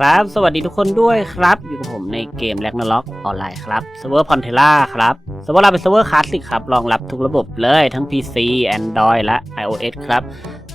ครับ สวัสดีทุกคนด้วยครับ อยู่กับผมในเกมแ a กนาล็อกออนไลน์ครับเซิร์ฟเวอร์พอนเทล่าครับเซิร์ฟเวอร์เราเป็นเซิร์ฟเวอร์คลาสสิกครับ รองรับทุกระบบเลยทั้ง PC Android และ iOS ครับ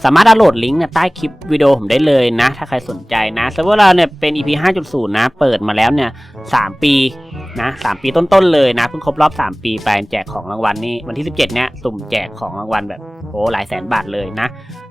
สามารถดาวน์โหลดลิงก์เนี่ยใต้คลิปวิดีโอผมได้เลยนะ ถ้าใครสนใจนะเซิร์ฟเวอร์เราเนี่ยเป็น EP 5.0 นะ เปิดมาแล้วเนี่ย 3 ปีนะ3ปีต้นๆเลยนะเพิ่งครบรอบ 3 ปีไปแจกของรางวัลนี่วันที่ 17 เนี่ยสุ่มแจกของรางวัลแบบโอ้หลายแสนบาทเลยนะ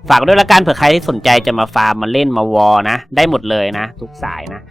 ฝากด้วยละกันเผื่อใครที่สนใจจะมาฟาร์มมาเล่นมาวอนะ ได้หมดเลยนะ ทุกสายนะ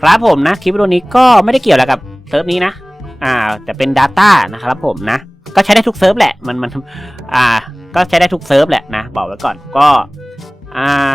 ครับผมนะคลิปวิดีโอนี้ก็ไม่ได้เกี่ยวอะไรกับเซิร์ฟนี้นะอ่าแต่เป็น Data นะครับผมนะก็ใช้ได้ทุกเซิร์ฟแหละมันมันอ่า ก็ใช้ได้ทุกเซิร์ฟแหละนะ บอกไว้ก่อนก็อ่า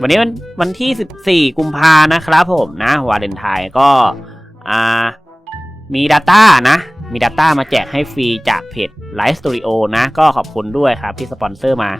วันนี้วันวันที่ 14 กุมภานะครับผมนะวาเลนไทน์ก็อ่ามี Data นะ มี Data มาแจกให้ฟรีจากเพจ Live Studio นะ ก็ขอบคุณด้วยครับที่สปอนเซอร์มา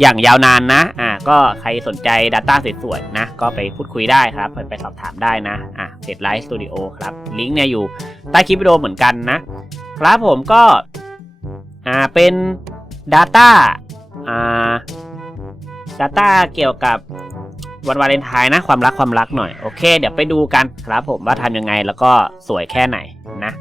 อย่างยาวนานนะ อ่า ก็ใครสนใจ Data สวยๆนะ ก็ไปพูดคุยได้ครับ ไปไปสอบถามได้นะ อ่าเพจ Live Studio ครับ ลิงก์เนี่ยอยู่ใต้คลิปวิดีโอเหมือนกันนะ ครับผมก็ อ่า เป็น Data อ่า Data เกี่ยวกับวันวาเลนไทน์นะความรักความรักหน่อย โอเค เดี๋ยวไปดูกันครับผมว่าทำยังไงแล้วก็สวยแค่ไหนนะ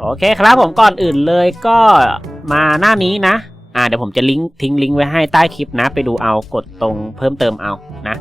โอเคครับผมก่อนอื่นเลยก็มาหน้านี้นะ อ่าเดี๋ยวผมจะลิงก์ทิ้งลิงก์ไว้ให้ใต้คลิปนะ ไปดูเอากดตรงเพิ่มเติมเอานะ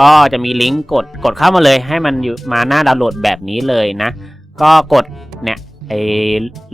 ก็จะมีลิงก์กดกดเข้ามาเลย ให้มันอยู่มาหน้าดาวน์โหลดแบบนี้เลยนะ ก็กดเนี่ยไอ้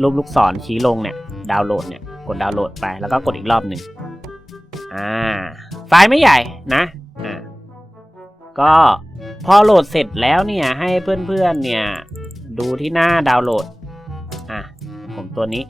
รูปลูกศรชี้ลงเนี่ยดาวน์โหลดเนี่ยกดดาวน์โหลดไปแล้วก็กดอีกรอบหนึ่งอ่าไฟล์ไม่ใหญ่นะอ่าก็พอโหลดเสร็จแล้วเนี่ยให้เพื่อนๆเนี่ยดูที่หน้าดาวน์โหลดอะผมตัวนี้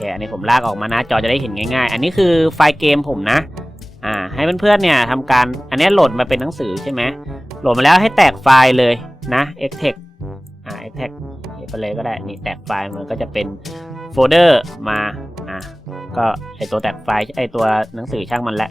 อเคอันนี้ผมลากออกมาหน้าจอจะได้เห็นง่ายๆ อันนี้คือไฟล์เกมผมนะ อ่า ให้เพื่อนๆเนี่ยทำการ อันนี้โหลดมาเป็นหนังสือใช่ไหมโหลดมาแล้วให้แตกไฟล์เลยนะ extract อ่า extract ไปเลยก็ได้ นี่แตกไฟล์มันก็จะเป็นโฟลเดอร์มา อะ ก็ไอตัวแตกไฟล์ไอตัวหนังสือช่างมันแหละ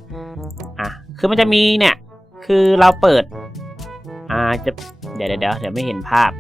อะ คือมันจะมีเนี่ย คือเราเปิด อ่า จะ เดี๋ยวเดี๋ยวเดี๋ยวไม่เห็นภาพ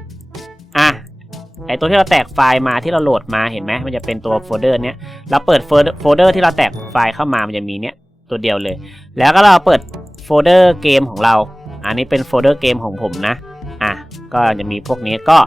ไอตัวที่เราแตกไฟล์มาที่เราโหลดมาเห็นไหมมันจะเป็นตัวโฟลเดอร์เนี้ยเราเปิดโฟลเดอร์ที่เราแตกไฟล์เข้ามามันจะมีเนี้ยตัวเดียวเลย แล้วก็เราเปิดโฟลเดอร์เกมของเรา อันนี้เป็นโฟลเดอร์เกมของผมนะอะก็จะมีพวกนี้ก็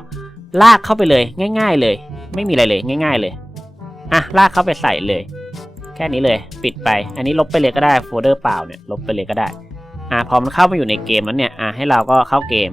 ลากเข้าไปเลยง่าย ๆเลย ไม่มีอะไรเลยง่าย ๆเลยอะลากเข้าไปใส่เลย แค่นี้เลยปิดไป อันนี้ลบไปเลยก็ได้โฟลเดอร์เปล่าเนี่ยลบไปเลยก็ได้อะพอมันเข้ามาอยู่ในเกมแล้วเนี่ยอะให้เราก็เข้าเกม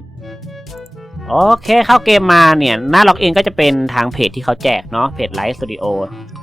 โอเคเข้าเกมมาเนี่ย หน้าล็อกอินก็จะเป็นทางเพจที่เขาแจกเนาะเพจไลฟ์สตูดิโอ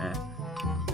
อ่า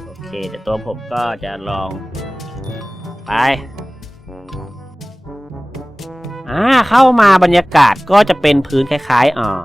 โอเคเดี๋ยวตัวผมก็จะลองไปอ่าเข้ามาบรรยากาศก็จะเป็นพื้นคล้ายๆอ่า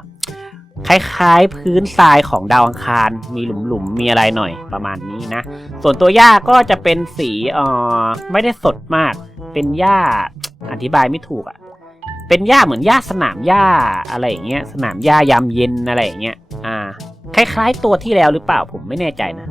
คล้ายๆ พื้นทรายของดาวอังคาร มีหลุมๆ มีอะไรหน่อยประมาณนี้นะ ส่วนตัวหญ้าก็จะเป็นสีอ่าไม่ได้สดมาก เป็นหญ้าอธิบายไม่ถูกอะ่ะ เป็นหญ้าเหมือนหญ้าสนามหญ้าอะไรอย่างเงี้ยสนามหญ้ายามเย็นอะไรอย่างเงี้ยอ่า คล้ายๆตัวที่แล้วหรือเปล่าผมไม่แน่ใจนะ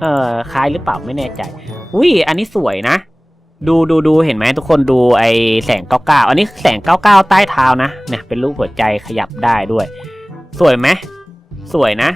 เออคล้ายหรือเปล่าไม่แน่ใจ อุ้ยอันนี้สวยนะ ดูดูดูเห็นไหมทุกคนดูไอแสงเก้าเก้าอันนี้แสงเก้าเก้าใต้เท้านะเนี่ยเป็นรูปหัวใจขยับได้ด้วย สวยไหมสวยนะ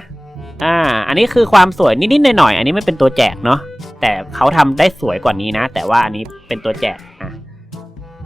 อ่า อันนี้คือความสวยนิดๆหน่อยๆอันนี้ไม่เป็นตัวแจกเนาะแต่เขาทำได้สวยกว่านี้นะ แต่ว่าอันนี้เป็นตัวแจกอะ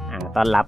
อ่าต้อนรับ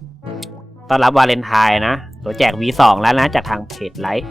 ต้อนรับวาเลนไทน์นะตัวแจก V2 แล้วนะจากทางเพจไลท์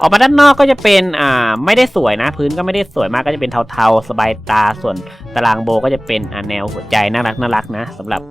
ออกมาด้านนอกก็จะเป็นอ่าไม่ได้สวยนะ พื้นก็ไม่ได้สวยมากก็จะเป็นเทาๆ สบายตาส่วนตารางโบก็จะเป็นอ่าแนวหัวใจน่ารักน่ารักนะสำหรับ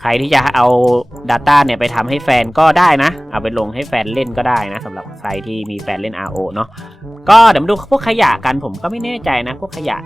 ใครที่จะเอา Data เนี่ยไปทำให้แฟนก็ได้นะ เอาไปลงให้แฟนเล่นก็ได้นะสำหรับใครที่มีแฟนเล่น RO เนาะก็เดี๋ยวมาดูพวกขยะกันผมก็ไม่แน่ใจนะ พวกขยะ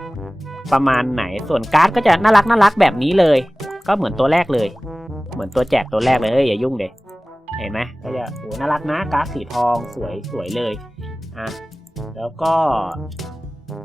ประมาณไหนส่วนการ์ดก็จะน่ารักน่ารักแบบนี้เลย ก็เหมือนตัวแรกเลย เหมือนตัวแจกตัวแรกเลยเฮ้ยอย่ายุ่งเด็เห็นไหมก็จะโอ้น่ารักนะการ์ดสีทองสวยสวยเลยอะแล้วก็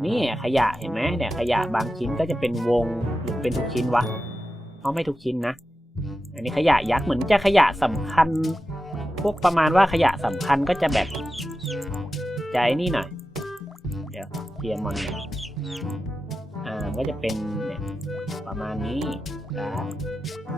นี่ขยะเห็นไหมเนี่ยขยะบางชิ้นก็จะเป็นวงหรือเป็นทุกชิ้นวะเอาไม่ทุกชิ้นนะ อันนี้ขยะยักษ์เหมือนจะขยะสำคัญ พวกประมาณว่าขยะสำคัญก็จะแบบใจนี่หน่อย เดี๋ยวเทียมมอนเนี่ย อ่าก็จะเป็นเนี่ยประมาณนี้ครับ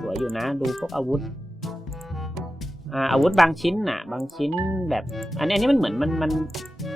สวยอยู่นะดูพวกอาวุธอ่าอาวุธบางชิ้นน่ะ บางชิ้นแบบ อันนี้อันนี้มันเหมือนมันมัน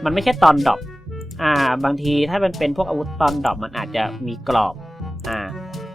มันไม่ใช่ตอนดรอปอ่า บางทีถ้ามันเป็นพวกอาวุธตอนดรอปมันอาจจะมีกรอบ อ่า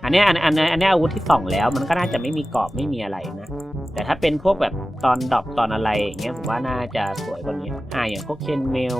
อันเนี้ยอันอันอันเนี้ยอาวุธที่ส่องแล้ว มันก็น่าจะไม่มีกรอบไม่มีอะไรนะแต่ถ้าเป็นพวกแบบตอนดรอปตอนอะไรอย่างเงี้ยผมว่าน่าจะสวยกว่านี้อ่าอย่างพวกเชนเมล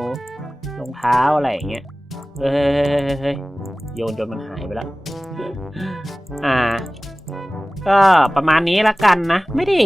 รองเท้าอะไรอย่างเงี้ย เฮ้ยโยนจนมันหายไปแล้ว อ่า ก็ประมาณนี้ละกันนะ ไม่ได้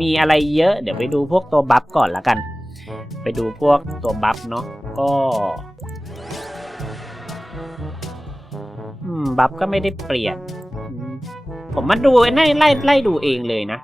มีอะไรเยอะ เดี๋ยวไปดูพวกตัวบัฟก่อนละกัน ไปดูพวกตัวบัฟเนาะ ก็บัฟก็ไม่ได้เปลี่ยน ผมมาดูไล่ไล่ไล่ดูเองเลยนะ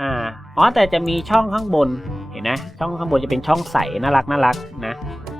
อ่า อ๋อแต่จะมีช่องข้างบน เห็นนะ ช่องข้างบนจะเป็นช่องใสน่ารักน่ารักนะ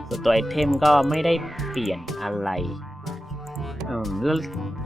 ส่วนตัวไอเทมก็ไม่ได้เปลี่ยนอะไร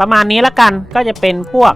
ประมาณนี้ละกันก็จะเป็นพวก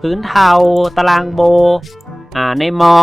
พื้นเทาตารางโบอ่าในมอ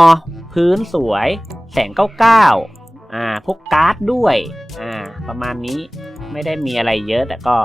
พื้นสวย แสงเก้าเก้าอ่าพวกการ์ดด้วยอ่าประมาณนี้ไม่ได้มีอะไรเยอะแต่ก็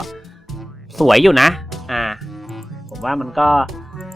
สวยอยู่นะอ่าผมว่ามันก็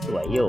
สวยอยู่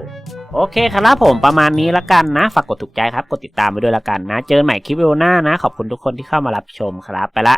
โอเคครับผมประมาณนี้ละกันนะ ฝากกดถูกใจครับ กดติดตามไปด้วยละกันนะ เจอกันใหม่คลิปวิดีโอหน้านะ ขอบคุณทุกคนที่เข้ามารับชมครับ ไปละ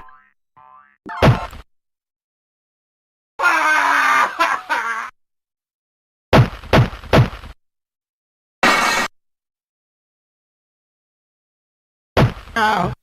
Ow.